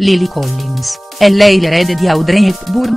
Lily Collins, è lei l'erede di Audrey Hepburn?.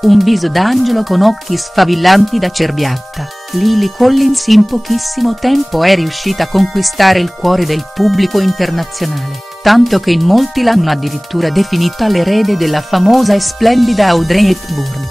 Un viso d'angelo con occhi sfavillanti da cerbiatta, Lily Collins in pochissimo tempo è riuscita a conquistare il cuore del pubblico internazionale, tanto che in molti l'hanno addirittura definita l'erede della famosa e splendida Audrey Hepburn.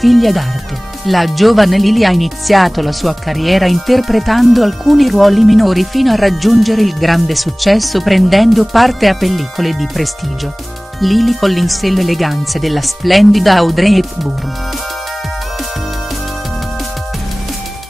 Figlia d'arte la giovane Lily ha iniziato la sua carriera interpretando alcuni ruoli minori fino a raggiungere il grande successo prendendo parte a pellicole di prestigio. Lily Collins e l'eleganza della splendida Audrey Hepburn.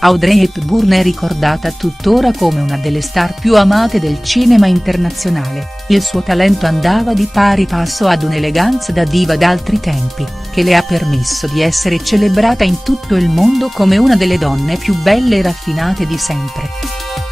Audrey Hepburn è ricordata tuttora come una delle star più amate del cinema internazionale, il suo talento andava di pari passo ad un'eleganza da diva d'altri tempi che le ha permesso di essere celebrata in tutto il mondo come una delle donne più belle e raffinate di sempre.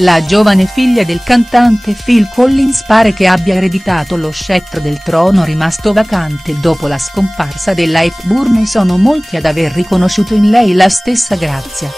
La giovane figlia del cantante Phil Collins pare che abbia ereditato lo scettro del trono rimasto vacante dopo la scomparsa della Hepburn e sono molti ad aver riconosciuto in lei la stessa grazia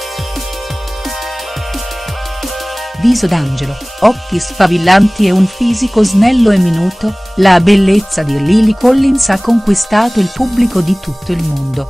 viso d'angelo, occhi sfavillanti e un fisico snello e minuto, la bellezza di Lily Collins ha conquistato il pubblico di tutto il mondo.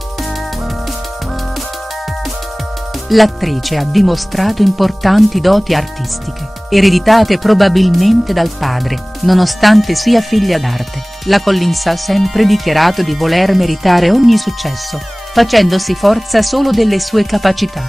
L'attrice ha dimostrato importanti doti artistiche, ereditate probabilmente dal padre, nonostante sia figlia d'arte, la Collins ha sempre dichiarato di voler meritare ogni successo, facendosi forza solo delle sue capacità.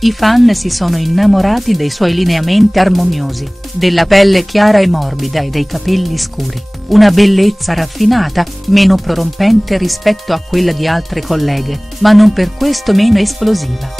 I fan si sono innamorati dei suoi lineamenti armoniosi, della pelle chiara e morbida e dei capelli scuri, una bellezza raffinata, meno prorompente rispetto a quella di altre colleghe, ma non per questo meno esplosiva.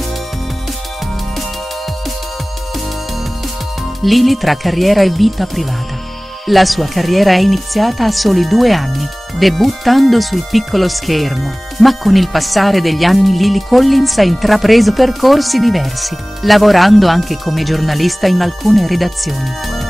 Lily tra carriera e vita privata. La sua carriera è iniziata a soli due anni, debuttando sul piccolo schermo, ma con il passare degli anni Lily Collins ha intrapreso percorsi diversi, lavorando anche come giornalista in alcune redazioni.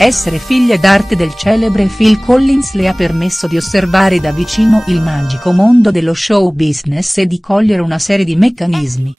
Essere figlia d'arte del celebre Phil Collins le ha permesso di osservare da vicino il magico mondo dello show business e di cogliere una serie di meccanismi.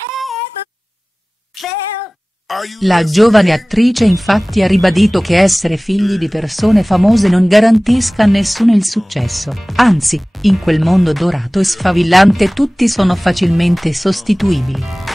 La giovane attrice infatti ha ribadito che essere figli di persone famose non garantisca a nessuno il successo, anzi, in quel mondo dorato e sfavillante tutti sono facilmente sostituibili.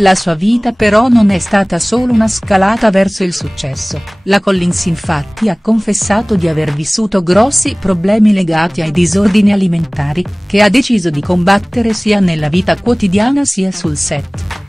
La sua vita però non è stata solo una scalata verso il successo, la Collins infatti ha confessato di aver vissuto grossi problemi legati ai disordini alimentari, che ha deciso di combattere sia nella vita quotidiana sia sul set.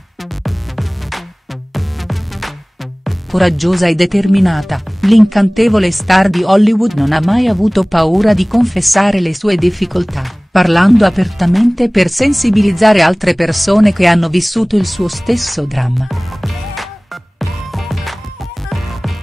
Coraggiosa e determinata, l'incantevole star di Hollywood non ha mai avuto paura di confessare le sue difficoltà parlando apertamente per sensibilizzare altre persone che hanno vissuto il suo stesso dramma.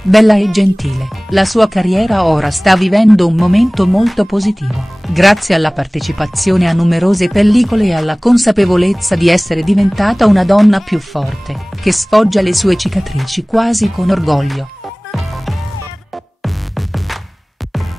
Bella e gentile, la sua carriera ora sta vivendo un momento molto positivo, grazie alla partecipazione a numerose pellicole e alla consapevolezza di essere diventata una donna più forte, che sfoggia le sue cicatrici quasi con orgoglio.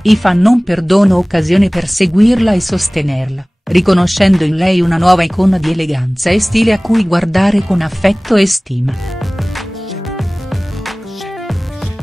I fan non perdono occasione per seguirla e sostenerla, riconoscendo in lei una nuova icona di eleganza e stile a cui guardare con affetto e stima.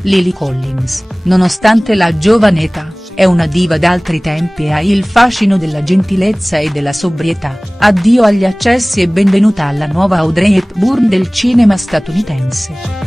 Lily Collins, nonostante la giovane età, è una diva d'altri tempi e ha il fascino della gentilezza e della sobrietà, addio agli accessi e benvenuta alla nuova Audrey Hepburn del cinema statunitense.